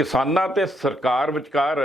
ਕਿਸਾਨਾਂ ਤੇ ਸਰਕਾਰ ਵਿਚਕਾਰ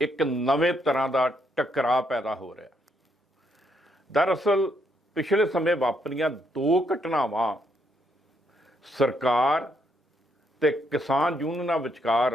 ਇੱਕ ਨਵੇਂ ਤਰ੍ਹਾਂ ਦਾ ਟਕਰਾਅ ਪੈਦਾ ਹੋ ਰਿਹਾ ਦਰਅਸਲ, ਪਿਛਲੇ ਸਮੇਂ ਵਾਪਰੀਆਂ ਦੋ ਘਟਨਾਵਾਂ ਸਰਕਾਰ ਤੇ ਕਿਸਾਨ ਯੂਨੀਅਨਾਂ ਵਿਚਕਾਰ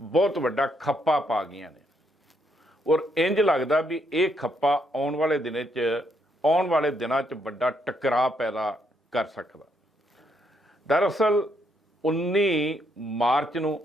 ਬਹੁਤ ਵੱਡਾ ਖੱਪਾ ਪਾ ਗਈਆਂ ਨੇ। ਔਰ ਇੰਜ ਲੱਗਦਾ ਵੀ ਇਹ ਖੱਪਾ ਆਉਣ ਵਾਲੇ ਦਿਨੇ 'ਚ, ਆਉਣ ਵਾਲੇ ਦਿਨਾਂ 'ਚ ਵੱਡਾ ਟਕਰਾਅ ਪੈਦਾ ਕਰ ਸਕਦਾ। ਦਰਅਸਲ 19 ਮਾਰਚ ਨੂੰ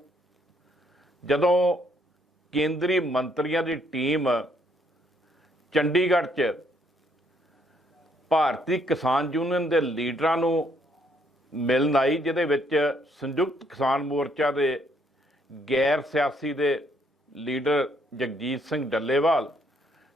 ਜਦੋਂ ਕੇਂਦਰੀ ਮੰਤਰੀਆਂ ਦੀ ਟੀਮ ਚੰਡੀਗੜ੍ਹ 'ਚ ਭਾਰਤੀ ਕਿਸਾਨ ਯੂਨੀਅਨ ਦੇ ਲੀਡਰਾਂ ਨੂੰ ਮਿਲਣ ਆਈ, ਜਿਹਦੇ ਵਿੱਚ ਸੰਯੁਕਤ ਕਿਸਾਨ ਮੋਰਚਾ ਦੇ ਗੈਰ ਸਿਆਸੀ ਦੇ ਲੀਡਰ ਜਗਜੀਤ ਸਿੰਘ ਡੱਲੇਵਾਲ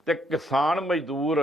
ਤੇ ਕਿਸਾਨ ਮਜ਼ਦੂਰ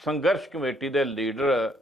ਸੰਘਰਸ਼ ਕਮੇਟੀ ਦੇ ਲੀਡਰ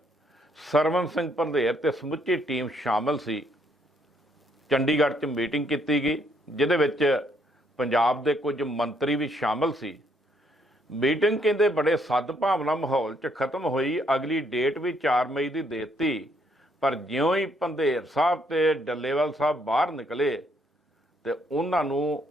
ਸਰਵਨ ਸਿੰਘ ਪੰਧੇਰ ਤੇ ਸਮੁੱਚੀ ਟੀਮ ਸ਼ਾਮਲ ਸੀ। ਚੰਡੀਗੜ੍ਹ 'ਚ ਮੀਟਿੰਗ ਕੀਤੀ ਗਈ, ਜਿਹਦੇ ਵਿੱਚ ਪੰਜਾਬ ਦੇ ਕੁਝ ਮੰਤਰੀ ਵੀ ਸ਼ਾਮਲ ਸੀ। ਮੀਟਿੰਗ ਕਹਿੰਦੇ ਬੜੇ ਸਦਭਾਵਨਾ ਮਾਹੌਲ 'ਚ ਖਤਮ ਹੋਈ, ਅਗਲੀ ਡੇਟ ਵੀ 4 ਮਈ ਦੀ ਦੇ ਦਿੱਤੀ। ਪਰ ਜਿਉਂ ਹੀ ਪੰਧੇਰ ਸਾਹਿਬ ਤੇ ਡੱਲੇਵਾਲ ਸਾਹਿਬ ਬਾਹਰ ਨਿਕਲੇ ਤੇ ਉਹਨਾਂ ਨੂੰ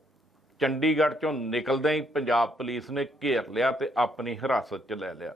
ਚੰਡੀਗੜ੍ਹ ਚੋਂ ਨਿਕਲਦਿਆਂ ਹੀ ਪੰਜਾਬ ਪੁਲਿਸ ਨੇ ਘੇਰ ਲਿਆ ਤੇ ਆਪਣੀ ਹਿਰਾਸਤ 'ਚ ਲੈ ਲਿਆ।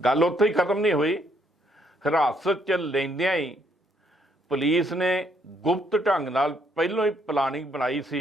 ਗੱਲ ਉੱਥੇ ਹੀ ਖਤਮ ਨਹੀਂ ਹੋਈ। ਹਿਰਾਸਤ 'ਚ ਲੈਂਦਿਆਂ ਹੀ ਪੁਲਿਸ ਨੇ ਗੁਪਤ ਢੰਗ ਨਾਲ ਪਹਿਲਾਂ ਹੀ ਪਲਾਨਿੰਗ ਬਣਾਈ ਸੀ।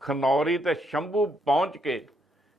ਖਨੌਰੀ ਤੇ ਸ਼ੰਭੂ ਪਹੁੰਚ ਕੇ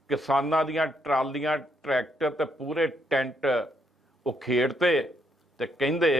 ਕਿਸਾਨਾਂ ਦੀਆਂ ਟਰਾਲੀਆਂ, ਟਰੈਕਟਰ ਤੇ ਪੂਰੇ ਟੈਂਟ ਉਹ ਖੇਡਤੇ ਤੇ ਕਹਿੰਦੇ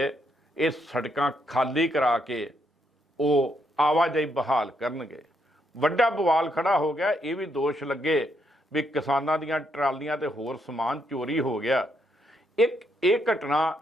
ਇਹ ਸੜਕਾਂ ਖਾਲੀ ਕਰਾ ਕੇ ਉਹ ਆਵਾਜਾਈ ਬਹਾਲ ਕਰਨਗੇ। ਵੱਡਾ ਬਵਾਲ ਖੜਾ ਹੋ ਗਿਆ, ਇਹ ਵੀ ਦੋਸ਼ ਲੱਗੇ ਵੀ ਕਿਸਾਨਾਂ ਦੀਆਂ ਟਰਾਲੀਆਂ ਤੇ ਹੋਰ ਸਮਾਨ ਚੋਰੀ ਹੋ ਗਿਆ। ਇੱਕ ਇਹ ਘਟਨਾ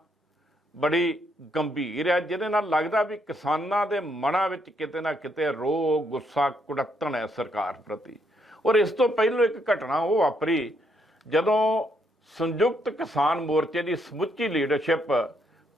ਬੜੀ ਗੰਭੀਰ ਹੈ, ਜਿਹਦੇ ਨਾਲ ਲੱਗਦਾ ਵੀ ਕਿਸਾਨਾਂ ਦੇ ਮਨਾਂ ਵਿੱਚ ਕਿਤੇ ਨਾ ਕਿਤੇ ਰੋਹ, ਗੁੱਸਾ ਕੁੜੱਤਣ ਹੈ ਸਰਕਾਰ ਪ੍ਰਤੀ। ਔਰ ਇਸ ਤੋਂ ਪਹਿਲਾਂ ਇੱਕ ਘਟਨਾ ਉਹ ਵਾਪਰੀ, ਜਦੋਂ ਸੰਯੁਕਤ ਕਿਸਾਨ ਮੋਰਚੇ ਦੀ ਸਮੁੱਚੀ ਲੀਡਰਸ਼ਿਪ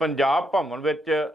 ਪੰਜਾਬ ਭਵਨ ਵਿੱਚ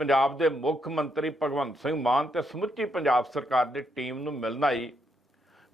ਪੰਜਾਬ ਦੇ ਮੁੱਖ ਮੰਤਰੀ ਭਗਵੰਤ ਸਿੰਘ ਮਾਨ ਤੇ ਸਮੁੱਚੀ ਪੰਜਾਬ ਸਰਕਾਰ ਦੀ ਟੀਮ ਨੂੰ ਮਿਲਣ ਆਈ।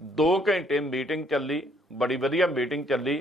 2 ਘੰਟੇ ਮੀਟਿੰਗ ਚੱਲੀ, ਬੜੀ ਵਧੀਆ ਮੀਟਿੰਗ ਚੱਲੀ।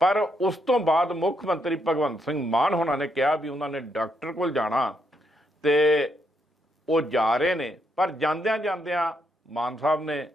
ਪਰ ਉਸ ਤੋਂ ਬਾਅਦ ਮੁੱਖ ਮੰਤਰੀ ਭਗਵੰਤ ਸਿੰਘ ਮਾਨ ਹੋਣਾ ਨੇ ਕਿਹਾ ਵੀ ਉਹਨਾਂ ਨੇ ਡਾਕਟਰ ਕੋਲ ਜਾਣਾ ਤੇ ਉਹ ਜਾ ਰਹੇ ਨੇ। ਪਰ ਜਾਂਦਿਆਂ ਜਾਂਦਿਆਂ ਮਾਨ ਸਾਹਿਬ ਨੇ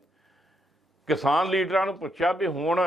ਕਿਸਾਨ ਲੀਡਰਾਂ ਨੂੰ ਪੁੱਛਿਆ ਵੀ ਹੁਣ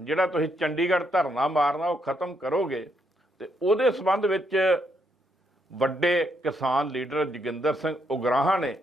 ਜਿਹੜਾ ਤੁਸੀਂ ਚੰਡੀਗੜ੍ਹ ਧਰਨਾ ਮਾਰਨਾ ਉਹ ਖਤਮ ਕਰੋਗੇ ਤੇ ਉਹਦੇ ਸੰਬੰਧ ਵਿੱਚ ਵੱਡੇ ਕਿਸਾਨ ਲੀਡਰ ਜੋਗਿੰਦਰ ਸਿੰਘ ਉਗਰਾਹਾਂ ਨੇ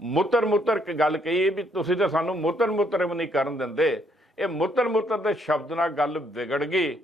ਮੁੱਤਰ ਮੁੱਤਰ ਗੱਲ ਕਹੀ ਵੀ ਤੁਸੀਂ ਤਾਂ ਸਾਨੂੰ ਮੁੱਤਰ ਮੁੱਤਰ ਵੀ ਨਹੀਂ ਕਰਨ ਦਿੰਦੇ। ਇਹ ਮੁੱਤਰ ਮੁੱਤਰ ਦੇ ਸ਼ਬਦ ਨਾਲ ਗੱਲ ਵਿਗੜ ਗਈ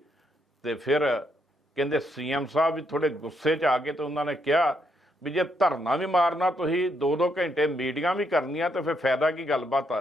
ਤੇ ਫਿਰ ਕਹਿੰਦੇ ਸੀਐਮ ਸਾਹਿਬ ਵੀ ਥੋੜੇ ਗੁੱਸੇ 'ਚ ਆ ਗਏ ਤੇ ਉਹਨਾਂ ਨੇ ਕਿਹਾ ਵੀ ਜੇ ਧਰਨਾ ਵੀ ਮਾਰਨਾ, ਤੁਸੀਂ 2-2 ਘੰਟੇ ਮੀਟਿੰਗਾਂ ਵੀ ਕਰਨੀਆਂ ਤੇ ਫਿਰ ਫਾਇਦਾ ਕੀ ਗੱਲਬਾਤ ਆ?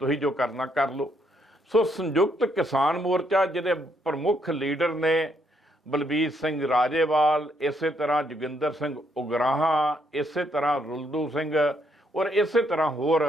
ਤੁਸੀਂ ਜੋ ਕਰਨਾ ਕਰ ਲਓ। ਸੋ ਸੰਯੁਕਤ ਕਿਸਾਨ ਮੋਰਚਾ, ਜਿਹਦੇ ਪ੍ਰਮੁੱਖ ਲੀਡਰ ਨੇ ਬਲਬੀਰ ਸਿੰਘ ਰਾਜੇਵਾਲ, ਇਸੇ ਤਰ੍ਹਾਂ ਜੋਗਿੰਦਰ ਸਿੰਘ ਉਗਰਾਹਾਂ, ਇਸੇ ਤਰ੍ਹਾਂ ਰੁਲਦੂ ਸਿੰਘ ਔਰ ਇਸੇ ਤਰ੍ਹਾਂ ਹੋਰ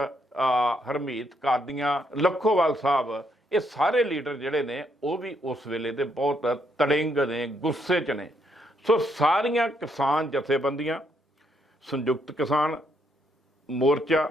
ਹਰਮੀਤ ਕਾਦੀਆਂ, ਲੱਖੋਵਾਲ ਸਾਹਿਬ ਇਹ ਸਾਰੇ ਲੀਡਰ ਜਿਹੜੇ ਨੇ, ਉਹ ਵੀ ਉਸ ਵੇਲੇ ਦੇ ਬਹੁਤ ਤੜਿੰਗ ਨੇ, ਗੁੱਸੇ 'ਚ ਨੇ। ਸੋ ਸਾਰੀਆਂ ਕਿਸਾਨ ਜਥੇਬੰਦੀਆਂ, ਸੰਯੁਕਤ ਕਿਸਾਨ ਮੋਰਚਾ,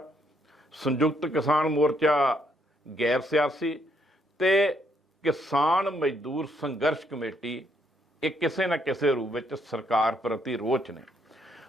ਸੰਯੁਕਤ ਕਿਸਾਨ ਮੋਰਚਾ ਗੈਰ ਸਿਆਸੀ ਤੇ ਕਿਸਾਨ ਮਜ਼ਦੂਰ ਸੰਘਰਸ਼ ਕਮੇਟੀ, ਇਹ ਕਿਸੇ ਨਾ ਕਿਸੇ ਰੂਪ ਵਿੱਚ ਸਰਕਾਰ ਪ੍ਰਤੀ ਰੋਚ ਨੇ।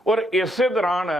ਔਰ ਇਸੇ ਦੌਰਾਨ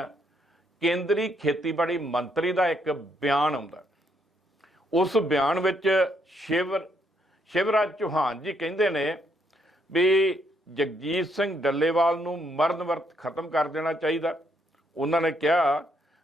ਕੇਂਦਰੀ ਖੇਤੀਬਾੜੀ ਮੰਤਰੀ ਦਾ ਇੱਕ ਬਿਆਨ ਆਉਂਦਾ। ਉਸ ਬਿਆਨ ਵਿੱਚ ਸ਼ਿਵ, ਸ਼ਿਵਰਾਜ ਚੌਹਾਨ ਜੀ ਕਹਿੰਦੇ ਨੇ ਵੀ ਜਗਜੀਤ ਸਿੰਘ ਡੱਲੇਵਾਲ ਨੂੰ ਮਰਨ ਵਰਤ ਖਤਮ ਕਰ ਦੇਣਾ ਚਾਹੀਦਾ। ਉਹਨਾਂ ਨੇ ਕਿਹਾ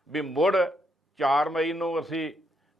ਵੀ ਮੁੜ 4 ਮਈ ਨੂੰ ਅਸੀਂ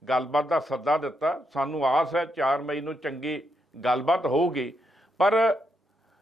ਗੱਲਬਾਤ ਦਾ ਸੱਦਾ ਦਿੱਤਾ। ਸਾਨੂੰ ਆਸ ਹੈ 4 ਮਈ ਨੂੰ ਚੰਗੀ ਗੱਲਬਾਤ ਹੋਊਗੀ। ਪਰ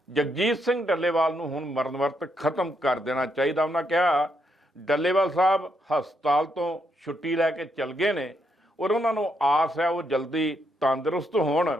ਜਗਜੀਤ ਸਿੰਘ ਡੱਲੇਵਾਲ ਨੂੰ ਹੁਣ ਮਰਨ ਵਰਤ ਖਤਮ ਕਰ ਦੇਣਾ ਚਾਹੀਦਾ। ਉਹਨਾਂ ਕਿਹਾ, ਡੱਲੇਵਾਲ ਸਾਹਿਬ ਹਸਪਤਾਲ ਤੋਂ ਛੁੱਟੀ ਲੈ ਕੇ ਚਲ ਗਏ ਨੇ। ਔਰ ਉਹਨਾਂ ਨੂੰ ਆਸ ਹੈ ਉਹ ਜਲਦੀ ਤੰਦਰੁਸਤ ਹੋਣ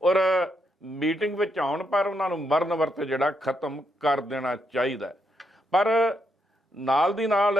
ਔਰ ਮੀਟਿੰਗ ਵਿੱਚ ਆਉਣ, ਪਰ ਉਹਨਾਂ ਨੂੰ ਮਰਨ ਵਰਤ ਜਿਹੜਾ ਖਤਮ ਕਰ ਦੇਣਾ ਚਾਹੀਦਾ ਪਰ ਨਾਲ ਦੀ ਨਾਲ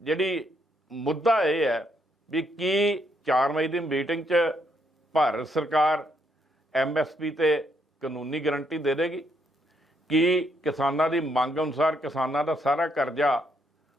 ਜਿਹੜੀ ਮੁੱਦਾ ਇਹ ਹੈ ਵੀ ਕੀ 4 ਮਈ ਦੀ ਮੀਟਿੰਗ 'ਚ ਭਾਰਤ ਸਰਕਾਰ ਐਮਐਸਪੀ ਤੇ ਕਾਨੂੰਨੀ ਗਾਰੰਟੀ ਦੇ ਦੇਗੀ? ਕੀ ਕਿਸਾਨਾਂ ਦੀ ਮੰਗ ਅਨੁਸਾਰ ਕਿਸਾਨਾਂ ਦਾ ਸਾਰਾ ਕਰਜ਼ਾ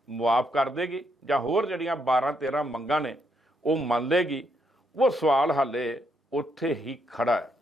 ਮੁਆਫ ਕਰ ਦੇਗੀ? ਜਾਂ ਹੋਰ ਜਿਹੜੀਆਂ 12 13 ਮੰਗਾਂ ਨੇ ਉਹ ਮੰਨ ਲੇਗੀ, ਉਹ ਸਵਾਲ ਹਾਲੇ ਉੱਥੇ ਹੀ ਖੜਾ ਹੈ।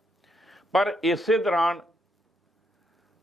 ਪਰ ਇਸੇ ਦੌਰਾਨ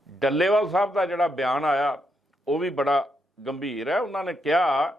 ਡੱਲੇਵਾਲ ਸਾਹਿਬ ਦਾ ਜਿਹੜਾ ਬਿਆਨ ਆਇਆ, ਉਹ ਵੀ ਬੜਾ ਗੰਭੀਰ ਹੈ। ਉਹਨਾਂ ਨੇ ਕਿਹਾ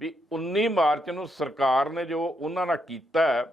ਵੀ 19 ਮਾਰਚ ਨੂੰ ਸਰਕਾਰ ਨੇ ਜੋ ਉਹਨਾਂ ਨਾਲ ਕੀਤਾ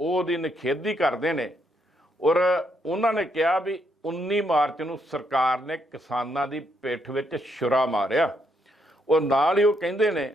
ਉਹ ਉਹਦੀ ਨਿਖੇਧੀ ਕਰਦੇ ਨੇ। ਔਰ ਉਹਨਾਂ ਨੇ ਕਿਹਾ ਵੀ 19 ਮਾਰਚ ਨੂੰ ਸਰਕਾਰ ਨੇ ਕਿਸਾਨਾਂ ਦੀ ਪਿੱਠ ਵਿੱਚ ਛੁਰਾ ਮਾਰਿਆ। ਔਰ ਨਾਲ ਹੀ ਉਹ ਕਹਿੰਦੇ ਨੇ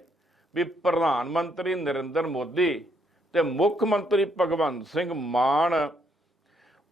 ਵੀ ਪ੍ਰਧਾਨ ਮੰਤਰੀ ਨਰਿੰਦਰ ਮੋਦੀ ਤੇ ਮੁੱਖ ਮੰਤਰੀ ਭਗਵੰਤ ਸਿੰਘ ਮਾਨ,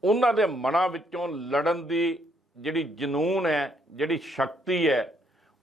ਉਹਨਾਂ ਦੇ ਮਨਾਂ ਵਿੱਚੋਂ ਲੜਨ ਦੀ ਜਿਹੜੀ ਜਨੂਨ ਹੈ, ਜਿਹੜੀ ਸ਼ਕਤੀ ਹੈ,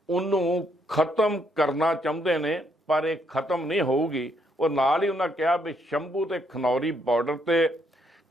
ਉਹਨੂੰ ਖਤਮ ਕਰਨਾ ਚਾਹੁੰਦੇ ਨੇ, ਪਰ ਇਹ ਖਤਮ ਨਹੀਂ ਹੋਊਗੀ। ਉਹ ਨਾਲ ਹੀ ਉਹਨਾਂ ਕਿਹਾ ਵੀ ਸ਼ੰਭੂ ਤੇ ਖਨੌਰੀ ਬਾਰਡਰ ਤੇ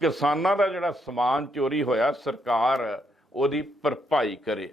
ਕਿਸਾਨਾਂ ਦਾ ਜਿਹੜਾ ਸਮਾਨ ਚੋਰੀ ਹੋਇਆ, ਸਰਕਾਰ ਉਹਦੀ ਭਰਪਾਈ ਕਰੇ।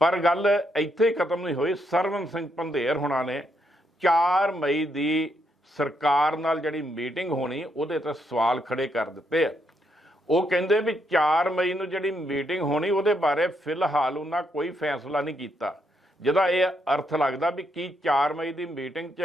ਪਰ ਗੱਲ ਇੱਥੇ ਖਤਮ ਨਹੀਂ ਹੋਈ ਸਰਵਨ ਸਿੰਘ ਪੰਧੇਰ ਹੁਣਾਂ ਨੇ 4 ਮਈ ਦੀ ਸਰਕਾਰ ਨਾਲ ਜਿਹੜੀ ਮੀਟਿੰਗ ਹੋਣੀ, ਉਹਦੇ ਤੇ ਸਵਾਲ ਖੜੇ ਕਰ ਦਿੱਤੇ ਆ। ਉਹ ਕਹਿੰਦੇ ਵੀ 4 ਮਈ ਨੂੰ ਜਿਹੜੀ ਮੀਟਿੰਗ ਹੋਣੀ, ਉਹਦੇ ਬਾਰੇ ਫਿਲਹਾਲ ਉਹਨਾਂ ਕੋਈ ਫੈਸਲਾ ਨਹੀਂ ਕੀਤਾ। ਜਿਹਦਾ ਇਹ ਅਰਥ ਲੱਗਦਾ ਵੀ ਕੀ 4 ਮਈ ਦੀ ਮੀਟਿੰਗ 'ਚ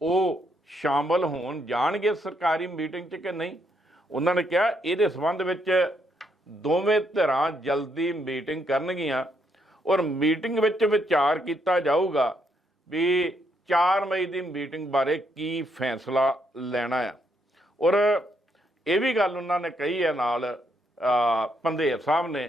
ਉਹ ਸ਼ਾਮਲ ਹੋਣ ਜਾਣਗੇ ਸਰਕਾਰੀ ਮੀਟਿੰਗ 'ਚ ਕਿ ਨਹੀਂ? ਉਹਨਾਂ ਨੇ ਕਿਹਾ, ਇਹਦੇ ਸੰਬੰਧ ਵਿੱਚ ਦੋਵੇਂ ਧਿਰਾਂ ਜਲਦੀ ਮੀਟਿੰਗ ਕਰਨਗੀਆਂ ਔਰ ਮੀਟਿੰਗ ਵਿੱਚ ਵਿਚਾਰ ਕੀਤਾ ਜਾਊਗਾ ਵੀ 4 ਮਈ ਦੀ ਮੀਟਿੰਗ ਬਾਰੇ ਕੀ ਫੈਸਲਾ ਲੈਣਾ ਆ? ਔਰ ਇਹ ਵੀ ਗੱਲ ਉਹਨਾਂ ਨੇ ਕਹੀ ਹੈ ਨਾਲ ਅ, ਪੰਧੇਰ ਸਾਹਿਬ ਨੇ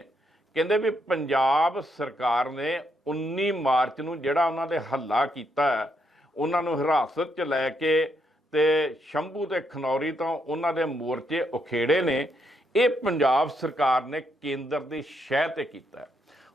ਕਹਿੰਦੇ ਵੀ ਪੰਜਾਬ ਸਰਕਾਰ ਨੇ 19 ਮਾਰਚ ਨੂੰ ਜਿਹੜਾ ਉਹਨਾਂ ਦੇ ਹੱਲਾ ਕੀਤਾ ਉਹਨਾਂ ਨੂੰ ਹਿਰਾਸਤ 'ਚ ਲੈ ਕੇ ਤੇ ਸ਼ੰਭੂ ਤੇ ਖਨੌਰੀ ਤੋਂ ਉਹਨਾਂ ਦੇ ਮੋਰਚੇ ਉਖੇੜੇ ਨੇ ਇਹ ਪੰਜਾਬ ਸਰਕਾਰ ਨੇ ਕੇਂਦਰ ਦੀ ਸ਼ਹਿ ਤੇ ਕੀਤਾ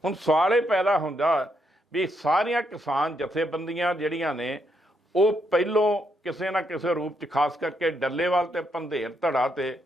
ਹੁਣ ਸਵਾਲ ਇਹ ਪੈਦਾ ਹੁੰਦਾ ਵੀ ਸਾਰੀਆਂ ਕਿਸਾਨ ਜਥੇਬੰਦੀਆਂ ਜਿਹੜੀਆਂ ਨੇ, ਉਹ ਪਹਿਲੋਂ ਕਿਸੇ ਨਾ ਕਿਸੇ ਰੂਪ 'ਚ ਖਾਸ ਕਰਕੇ ਡੱਲੇਵਾਲ ਤੇ ਪੰਧੇਰ ਧੜਾ ਤੇ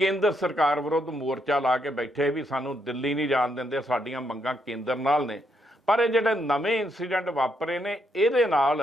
ਕੇਂਦਰ ਸਰਕਾਰ ਵਿਰੁੱਧ ਮੋਰਚਾ ਲਾ ਕੇ ਬੈਠੇ ਵੀ ਸਾਨੂੰ ਦਿੱਲੀ ਨਹੀਂ ਜਾਣ ਦਿੰਦੇ, ਸਾਡੀਆਂ ਮੰਗਾਂ ਕੇਂਦਰ ਨਾਲ ਨੇ। ਪਰ ਇਹ ਜਿਹੜੇ ਨਵੇਂ ਇਨਸੀਡੈਂਟ ਵਾਪਰੇ ਨੇ, ਇਹਦੇ ਨਾਲ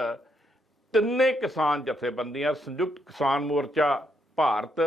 ਤਿੰਨੇ ਕਿਸਾਨ ਜਥੇਬੰਦੀਆਂ, ਸੰਯੁਕਤ ਕਿਸਾਨ ਮੋਰਚਾ ਭਾਰਤ,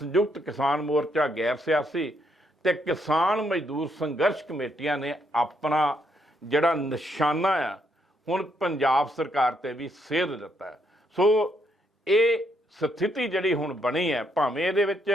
ਸੰਯੁਕਤ ਕਿਸਾਨ ਮੋਰਚਾ ਗੈਰ ਸਿਆਸੀ ਤੇ ਕਿਸਾਨ ਮਜ਼ਦੂਰ ਸੰਘਰਸ਼ ਕਮੇਟੀਆਂ ਨੇ ਆਪਣਾ ਜਿਹੜਾ ਨਿਸ਼ਾਨਾ ਆ, ਹੁਣ ਪੰਜਾਬ ਸਰਕਾਰ ਤੇ ਵੀ ਸੇਧ ਦਿੱਤਾ ਸੋ ਇਹ ਸਥਿਤੀ ਜਿਹੜੀ ਹੁਣ ਬਣੀ ਹੈ, ਭਾਵੇਂ ਇਹਦੇ ਵਿੱਚ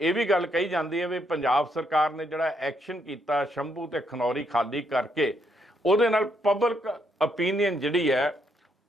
ਇਹ ਵੀ ਗੱਲ ਕਹੀ ਜਾਂਦੀ ਹੈ ਵੀ ਪੰਜਾਬ ਸਰਕਾਰ ਨੇ ਜਿਹੜਾ ਐਕਸ਼ਨ ਕੀਤਾ, ਸ਼ੰਭੂ ਤੇ ਖਨੌਰੀ ਖਾਲੀ ਕਰਕੇ, ਉਹਦੇ ਨਾਲ ਪਬਲਿਕ opinion ਜਿਹੜੀ ਹੈ,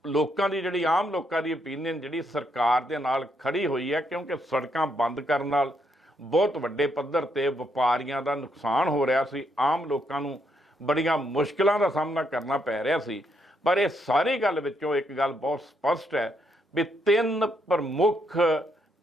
ਲੋਕਾਂ ਦੀ ਜਿਹੜੀ, ਆਮ ਲੋਕਾਂ ਦੀ opinion ਜਿਹੜੀ ਸਰਕਾਰ ਦੇ ਨਾਲ ਖੜੀ ਹੋਈ ਹੈ, ਕਿਉਂਕਿ ਸੜਕਾਂ ਬੰਦ ਕਰਨ ਨਾਲ ਬਹੁਤ ਵੱਡੇ ਪੱਧਰ ਤੇ ਵਪਾਰੀਆਂ ਦਾ ਨੁਕਸਾਨ ਹੋ ਰਿਹਾ ਸੀ, ਆਮ ਲੋਕਾਂ ਨੂੰ ਬੜੀਆਂ ਮੁਸ਼ਕਲਾਂ ਦਾ ਸਾਹਮਣਾ ਕਰਨਾ ਪੈ ਰਿਹਾ ਸੀ। ਪਰ ਇਹ ਸਾਰੀ ਗੱਲ ਵਿੱਚੋਂ ਇੱਕ ਗੱਲ ਬਹੁਤ ਸਪਸ਼ਟ ਹੈ ਵੀ ਤਿੰਨ ਪ੍ਰਮੁੱਖ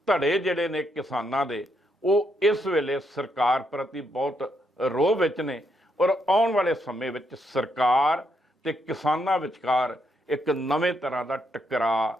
ਧੜੇ ਜਿਹੜੇ ਨੇ ਕਿਸਾਨਾਂ ਦੇ, ਉਹ ਇਸ ਵੇਲੇ ਸਰਕਾਰ ਪ੍ਰਤੀ ਬਹੁਤ ਰੋਹ ਵਿੱਚ ਨੇ ਔਰ ਆਉਣ ਵਾਲੇ ਸਮੇਂ ਵਿੱਚ ਸਰਕਾਰ ਤੇ ਕਿਸਾਨਾਂ ਵਿਚਕਾਰ ਇੱਕ ਨਵੇਂ ਤਰ੍ਹਾਂ ਦਾ ਟਕਰਾਅ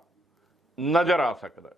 ਨਜ਼ਰ ਆ ਸਕਦਾ।